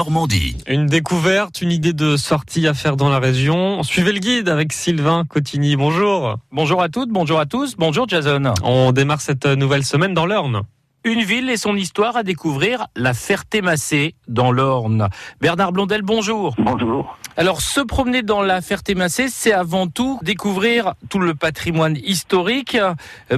Normandie. Une découverte, une idée de sortie à faire dans la région. Suivez le guide avec Sylvain Cotigny. Bonjour. Bonjour à toutes, bonjour à tous, bonjour Jason. On démarre cette nouvelle semaine dans l'Orne. Une ville et son histoire à découvrir, la Ferté-Massé, dans l'Orne. Bernard Blondel, bonjour. Bonjour. Alors, se promener dans la Ferté-Massé, c'est avant tout découvrir tout le patrimoine historique,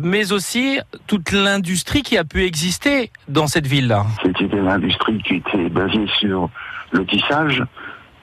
mais aussi toute l'industrie qui a pu exister dans cette ville-là. C'était l'industrie qui était basée sur le tissage,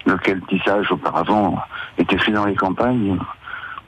lequel tissage auparavant était fait dans les campagnes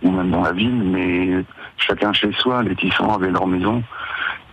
ou même dans la ville, mais chacun chez soi, les tissants avaient leur maison.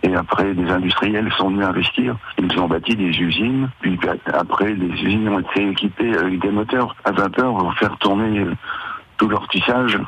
Et après, des industriels sont venus investir. Ils ont bâti des usines. Puis après, les usines ont été équipées avec des moteurs à vapeur pour faire tourner tout leur tissage.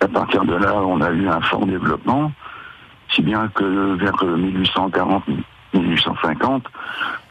À partir de là, on a eu un fort développement, si bien que vers 1840-1850,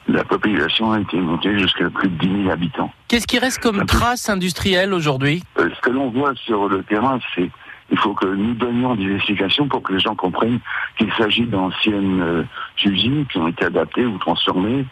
la population a été montée jusqu'à plus de 10 000 habitants. Qu'est-ce qui reste comme trace industrielle aujourd'hui? Euh, Ce que l'on voit sur le terrain, c'est il faut que nous donnions des explications pour que les gens comprennent qu'il s'agit d'anciennes euh, usines qui ont été adaptées ou transformées.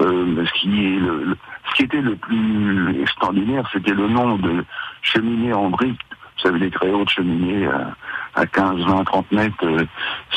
Euh, ce, qui est ce qui était le plus extraordinaire, c'était le nombre de cheminées en briques. Vous savez, les très hautes cheminées à, à 15, 20, 30 mètres. Euh,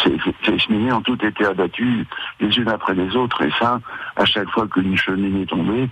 ces, ces cheminées ont toutes été abattues les unes après les autres. Et ça, à chaque fois qu'une cheminée tombait,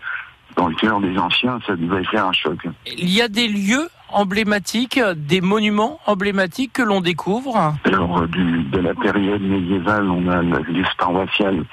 dans le cœur des anciens, ça devait faire un choc. Il y a des lieux emblématiques, des monuments emblématiques que l'on découvre Alors, du, de la période médiévale, on a l'église paroissiale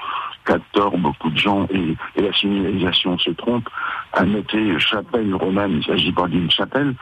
tort beaucoup de gens, et, et, la signalisation se trompe, à noter chapelle romane, il ne s'agit pas d'une chapelle,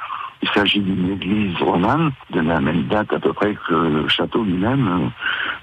il s'agit d'une église romane, de la même date à peu près que le château lui-même.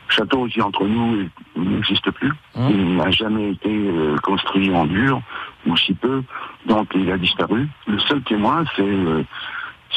Château aussi entre nous n'existe plus. Mmh. Il n'a jamais été euh, construit en dur, ou si peu, donc il a disparu. Le seul témoin, c'est euh,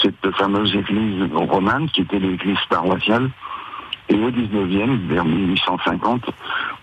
cette fameuse église romane qui était l'église paroissiale. Et au 19e, vers 1850,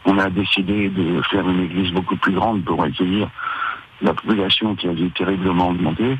on a décidé de faire une église beaucoup plus grande pour accueillir la population qui avait terriblement augmenté.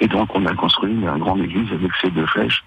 Et donc on a construit une grande église avec ses deux flèches,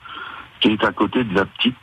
qui est à côté de la petite,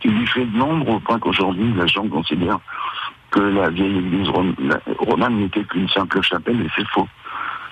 qui lui fait de nombre au point qu'aujourd'hui les gens considèrent que la vieille église romane n'était qu'une simple chapelle, et c'est faux.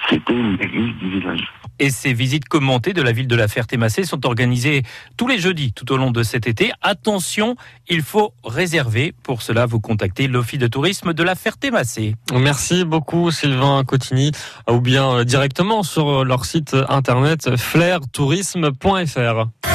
C'était une église du village. Et ces visites commentées de la ville de la Ferté-Massé sont organisées tous les jeudis tout au long de cet été. Attention, il faut réserver. Pour cela, vous contactez l'Office de tourisme de la Ferté-Massé. Merci beaucoup Sylvain Cotigny, ou bien directement sur leur site internet flairtourisme.fr.